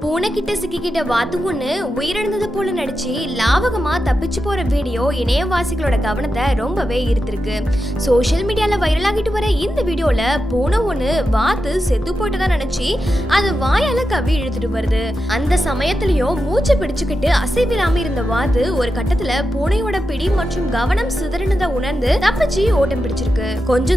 பூனைக்கிட்ட சிக்கிக்கிட்ட வாத்து ஒண்ணு உயிரிழந்தது போல நடிச்சு லாவகமா தப்பிச்சு போற வீடியோ இணையவாசிகளோட கவனத்தை ரொம்பவே ஈர்த்திருக்கு. சோஷியல் மீடியால வைரலாகிட்டு வர இந்த வீடியோல பூனை ஒண்ணு வாத்து செத்து போட்டுதான் நினைச்சு அது வாயால கவி இழுத்துட்டு வருது. அந்த சமயத்திலயும் மூச்சு பிடிச்சுக்கிட்டு அசைவிடாம இருந்த வாத்து ஒரு கட்டத்துல பூனையோட பிடி மற்றும் கவனம் சிதறினதை உணர்ந்து தப்பிச்சு ஓட்டம் பிடிச்சிருக்கு. கொஞ்ச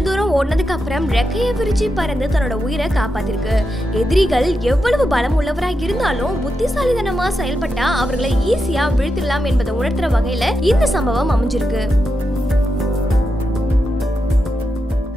தூரம் ஓடினதுக்கு அப்புறம் ரெக்கையை விரிச்சு பறந்து தன்னோட உயிரை காப்பாத்திருக்கு. எதிரிகள் எவ்வளவு பலம் உள்ளவரா இருந்தாலும் புத்திசாலிதனமா செயல்பட்டா அவர்களை ஈஸியா வீழ்த்திடலாம் என்பதை உணர்த்துற வகையில இந்த சம்பவம் அமைஞ்சிருக்கு.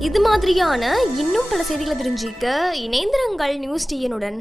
இது மாதிரியான இன்னும் பல செய்திகளை தெரிஞ்சிக்க இணைந்திருங்கள் நியூஸ் டிஎனுடன்